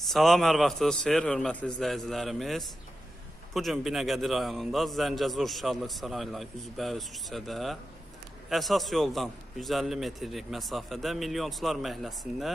Salam, hər vaxtınız xeyir, hörmətli izləyicilərimiz. Bu gün Binəqədi rayonunda Zəngəzur Şadlıq Sarayı ilə üzbəüz küçədə əsas yoldan 150 metrlik məsafədə Milyonçular məhəlləsində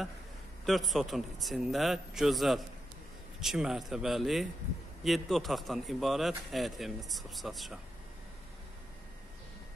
4 sotun içində gözəl 2 mərtəbəli 7 otaqdan ibarət həyət evimiz çıxıb satışa.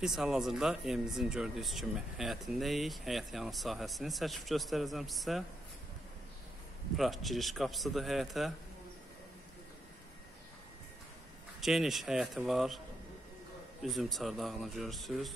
Biz hal-hazırda evimizin gördüyünüz kimi həyətindəyik. Həyət yanı sahəsini çəkib göstərəcəm sizə. Bura giriş qapısıdır həyətə. Geniş həyəti var. Üzüm çardağını görürsüz.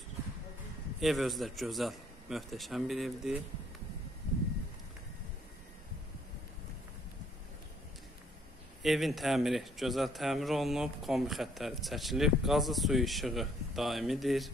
Ev özdə gözəl, möhtəşəm bir evdir. Evin təmiri gözəl təmir olunub, kombi xəttləri çəkilib, qazı suyu işığı daimidir.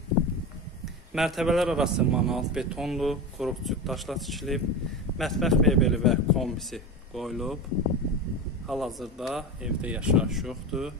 Mərtəbələr arası manual betondur, quruq cüt daşla tikilib. Mətbəx mebeli və kombisi qoyulub. Hal-hazırda evdə yaşayış yoxdur.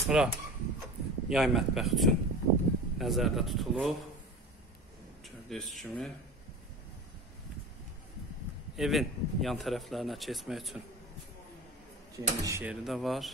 Bura yay mətbəx üçün nəzərdə tutulub. Gördüyünüz kimi evin yan tərəflərinə keçmək üçün geniş yeri də var.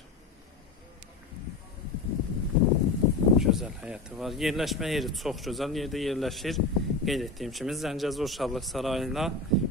Gözəl həyəti var. Yerləşmə yeri çox gözəl yerdə yerləşir. Qeyd etdiyim kimi Zəngəzur Şadlıq Sarayı ilə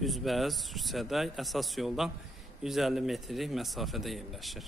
üzbəüz küçədə əsas yoldan 150 metrlik məsafədə yerləşir.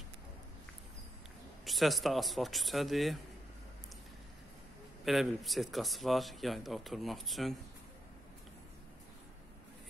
Küçəsi də asfalt küçədir. Belə bir setkası var yayda oturmaq üçün.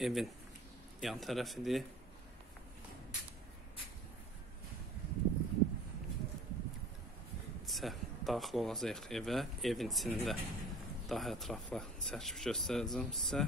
Evin yan tərəfidir. isə daxil olacaq evə. Evin içində daha ətraflı çəkib göstərəcəm sizə.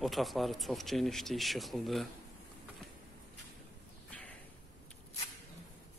Otaqları çox genişdir, işıqlıdır.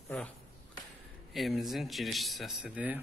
Bura evimizin giriş hissəsidir.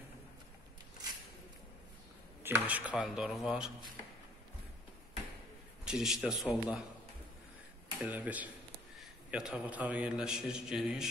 Geniş koridoru var. Girişdə solda belə bir yataq otağı yerləşir, geniş.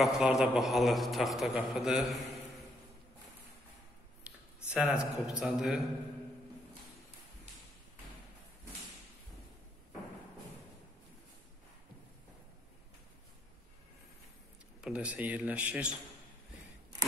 Qapılarda bahalı taxta qapıdır. Sənəd kopcadır. Burada isə yerləşir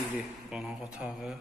iri qonaq otağı.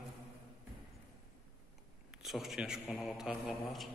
Çox geniş qonaq otağı da var.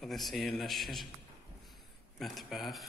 Burada isə yerləşir mətbəx.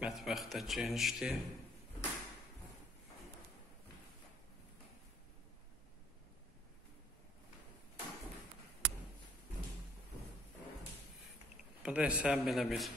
Mətbəx də genişdir. Burada isə belə bir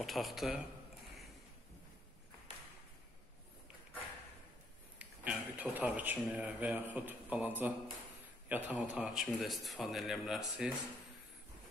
otaqdır. Yəni ütü otağı kimi və yaxud balaca yataq otağı kimi də istifadə edə bilərsiniz.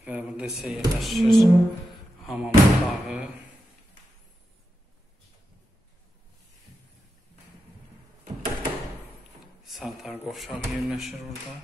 Və burada isə yerləşir hamam otağı. Santar qovşağı yerləşir burada.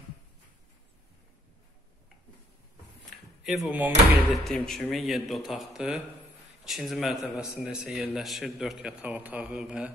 Ev ümumi qeyd etdiyim kimi 7 otaqdır. İkinci mərtəbəsində isə yerləşir 4 yataq otağı və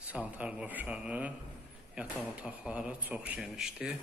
santar qovşağı. Yataq otaqları çox genişdir.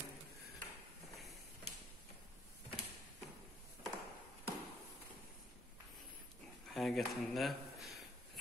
Həqiqətən də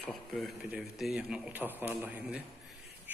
çox böyük bir evdir. Yəni otaqlarla indi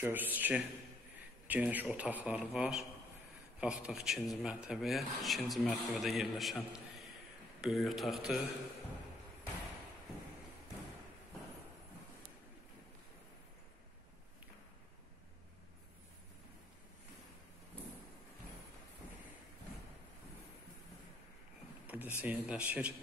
görürsüz ki, geniş otaqları var. Qalxdıq ikinci mərtəbəyə. İkinci mərtəbədə yerləşən böyük otaqdır. Burada yerləşir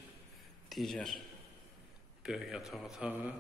digər yataq otağı.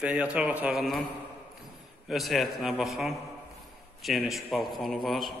Və yataq otağından öz həyətinə baxan geniş balkonu var.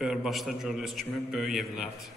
Böyür başda gördüyünüz kimi böyük evlərdir.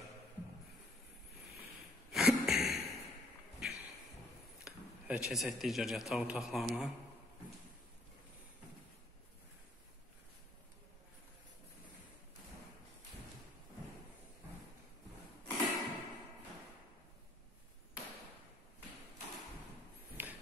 və keçək digər yataq otaqlarına.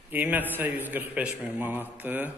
Qiymət isə 145 min manatdır.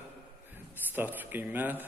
Status qiymət.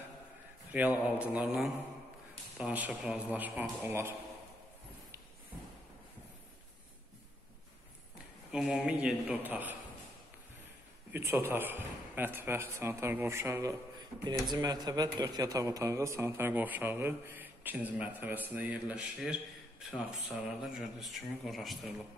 Real alıcılarla danışıb razılaşmaq olar. Ümumi 7 otaq. 3 otaq, mətbəx, sanitar qovşağı, birinci mərtəbə 4 yataq otağı, sanitar qovşağı ikinci mərtəbəsində yerləşir. Bütün aksesuarlar da gördüyünüz kimi quraşdırılıb.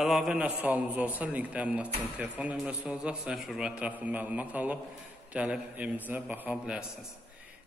Əlavə nə sualınız olsa, linkdə əmlakçının telefon nömrəsi olacaq. Sən şur və ətraflı məlumat alıb gəlib evimizə baxa bilərsiniz.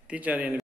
Digər yeni